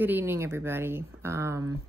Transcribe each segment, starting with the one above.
Good evening, everybody. Um,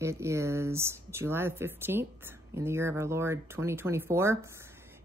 it is July the 15th in the year of our Lord 2024,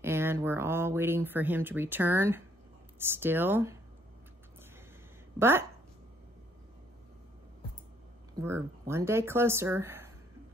and we're all waiting for him to return still. But we're one day closer.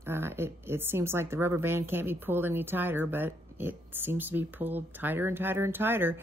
Uh, it, it seems like the rubber band can't be pulled any tighter, but it seems to be pulled tighter and tighter and tighter.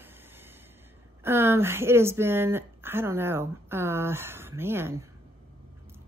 Um, it has been, I don't know, uh, man,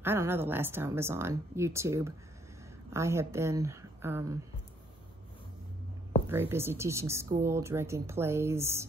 I don't know the last time it was on YouTube. I have been um, very busy teaching school, directing plays.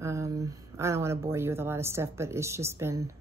Um, I don't want to bore you with a lot of stuff, but it's just been,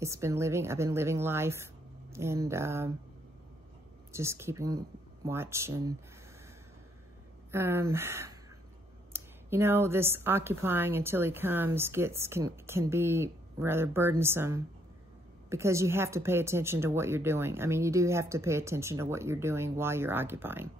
it's been living, I've been living life and um, just keeping watch and, um, you know, this occupying until he comes gets, can, can be rather burdensome because you have to pay attention to what you're doing. I mean, you do have to pay attention to what you're doing while you're occupying.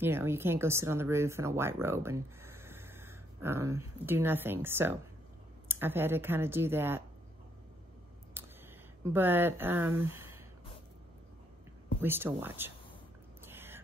You know, you can't go sit on the roof in a white robe and um, do nothing. So I've had to kind of do that. But um, we still watch.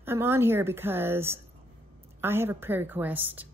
I'm on here because I have a prayer request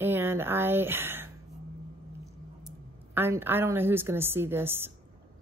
and I, I'm, I don't know who's going to see this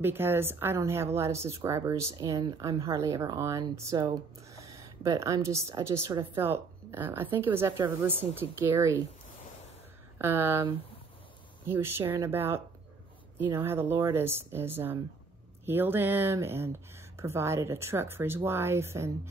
because I don't have a lot of subscribers and I'm hardly ever on. So, but I'm just, I just sort of felt, uh, I think it was after I was listening to Gary. Um, he was sharing about, you know, how the Lord has, has um, healed him and provided a truck for his wife and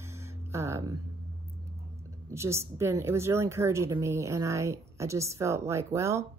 um, just been, it was really encouraging to me. And I, I just felt like, well,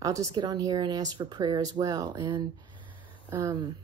I'll just get on here and ask for prayer as well. And um,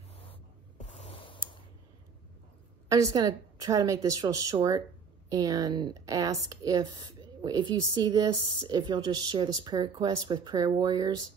I'm just going to try to make this real short and ask if if you see this, if you'll just share this prayer request with prayer warriors.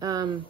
Um,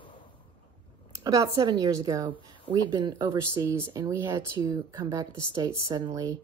about seven years ago, we'd been overseas and we had to come back to the States suddenly.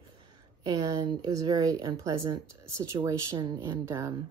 And it was a very unpleasant situation. And um,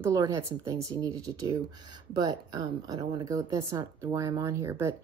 the Lord had some things he needed to do. But um, I don't want to go, that's not why I'm on here. But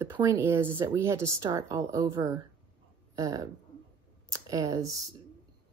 the point is, is that we had to start all over uh, as,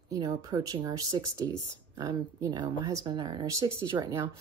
you know, approaching our 60s. I'm, you know, my husband and I are in our 60s right now.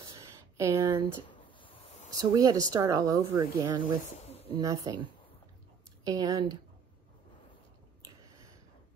And so we had to start all over again with nothing. And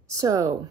so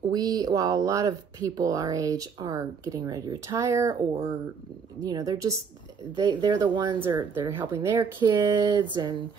we, while a lot of people our age are getting ready to retire or, you know, they're just they they're the ones that are they're helping their kids and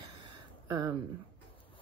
um,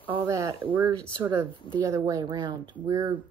all that. We're sort of the other way around. We're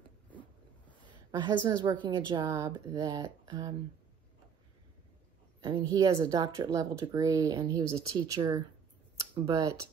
my husband is working a job that um, I mean he has a doctorate level degree and he was a teacher, but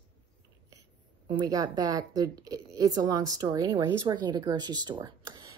when we got back, it's a long story. Anyway, he's working at a grocery store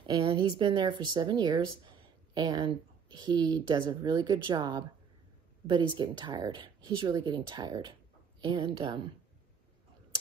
and he's been there for seven years and he does a really good job but he's getting tired. He's really getting tired. And um,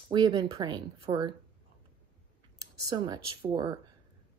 we have been praying for so much for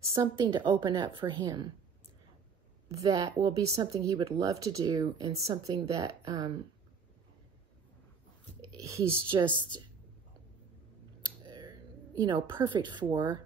something to open up for him that will be something he would love to do and something that um, he's just, you know, perfect for.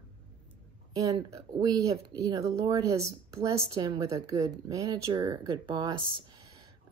And we have, you know, the Lord has blessed him with a good manager, a good boss,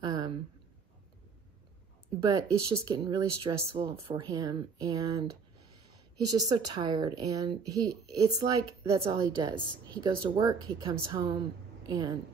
um, but it's just getting really stressful for him and he's just so tired and he it's like that's all he does. He goes to work he comes home and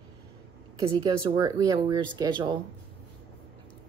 because he goes to work we have a weird schedule.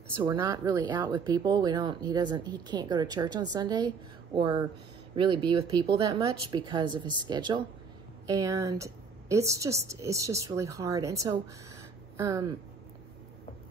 So we're not really out with people. We don't he doesn't he can't go to church on sunday or really be with people that much because of his schedule. And it's just it's just really hard. And so um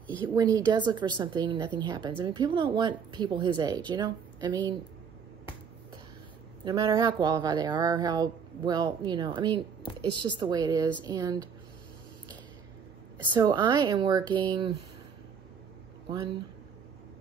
he, when he does look for something, nothing happens. I mean, people don't want people his age, you know? I mean, no matter how qualified they are or how well, you know, I mean, it's just the way it is. And so I am working one,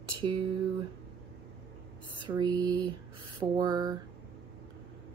two, three, four,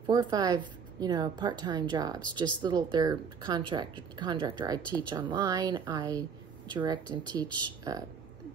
four or five, you know, part-time jobs, just little, they're contract, contractor. I teach online. I direct and teach uh,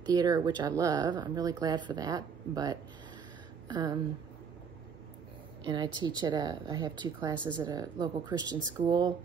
theater, which I love. I'm really glad for that. But, um, and I teach at a, I have two classes at a local Christian school,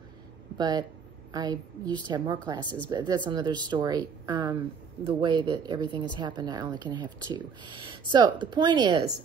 but I used to have more classes, but that's another story. Um, the way that everything has happened, I only can have two. So the point is,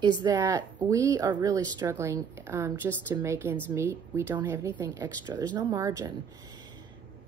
is that we are really struggling um, just to make ends meet. We don't have anything extra. There's no margin.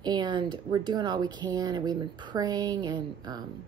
And we're doing all we can, and we've been praying, and um,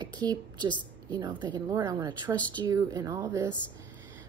I keep just, you know, thinking, Lord, I want to trust you in all this.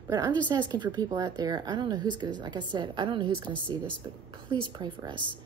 But I'm just asking for people out there. I don't know who's going to, like I said, I don't know who's going to see this, but please pray for us.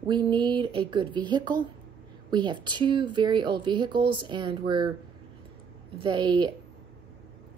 We need a good vehicle. We have two very old vehicles, and we're, they,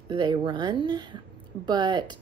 they run, but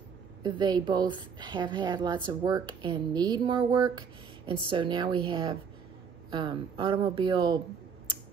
they both have had lots of work and need more work. And so now we have um, automobile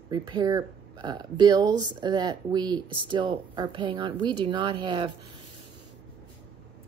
repair uh, bills that we still are paying on. We do not have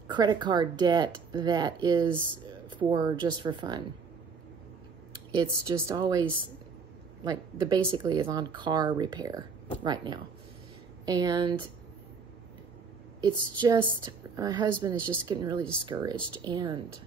credit card debt that is for just for fun. It's just always like the basically is on car repair right now. And it's just, my husband is just getting really discouraged and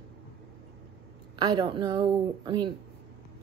I don't know. I mean,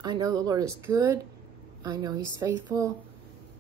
I know the Lord is good. I know he's faithful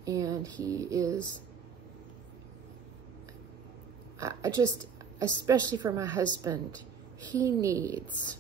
and he is, I, just, especially for my husband, he needs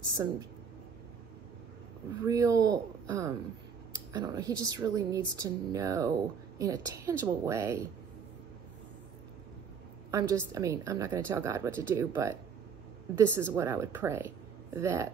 some real, um, I don't know, he just really needs to know in a tangible way. I'm just, I mean, I'm not going to tell God what to do, but this is what I would pray that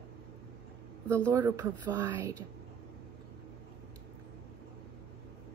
the Lord will provide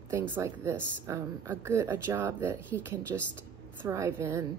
things like this um, a good a job that he can just thrive in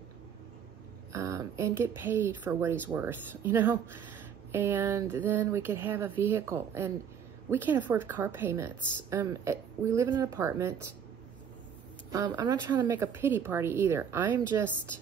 um, and get paid for what he's worth you know? And then we could have a vehicle and we can't afford car payments. Um, we live in an apartment. Um, i'm not trying to make a pity party either. I'm just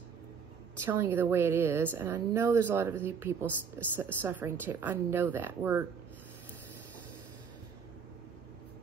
telling you the way it is. And I know there's a lot of people suffering too. I know that. We're,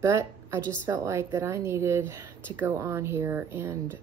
but I just felt like that I needed to go on here and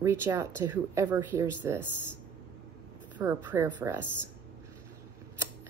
reach out to whoever hears this for a prayer for us.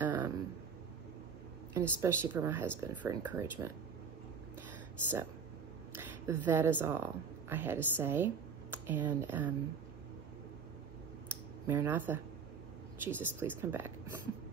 Um, and especially for my husband for encouragement. So that is all I had to say. And um, Maranatha, Jesus, please come back.